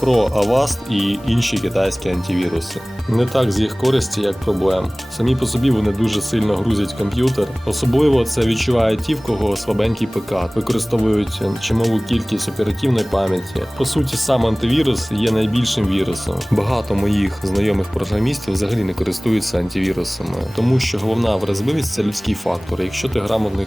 про Avast і інші китайські антивіруси. Не так з їх користі, як проблем. Самі по собі вони дуже сильно грузять комп'ютер. Особливо це відчувають ті, в кого слабенький ПК, використовують чималу кількість оперативної пам'яті. По суті, сам антивірус є найбільшим вірусом. Багато моїх знайомих програмістів взагалі не користуються антивірусами, тому що головна вразливість це людський фактор. Якщо ти грамотний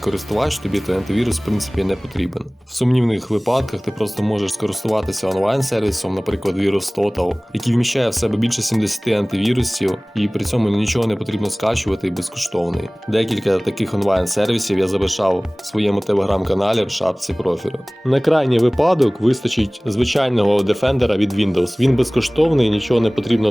користувач, тобі той антивірус в принципі не потрібен. В сумнівних випадках ти просто можеш скористуватися онлайн-сервісом, наприклад, Virus Total, який вміщає в себе більше 70 антивірусів, і при цьому нічого не потрібно скачувати і безкоштовний. Декілька таких онлайн-сервісів я залишав в своєму телеграм-каналі в шапці профілю. На крайній випадок вистачить звичайного Defender від Windows. Він безкоштовний, нічого не потрібно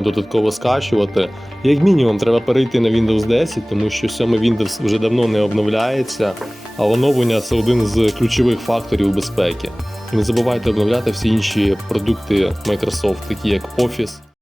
додатково скачувати. Як мінімум, треба перейти на Windows 10, тому що 7 Windows вже давно не обновляється, а оновлення це один з ключових факторів безпеки. Не забувайте обновляти всі інші продукти Microsoft, такі як Office,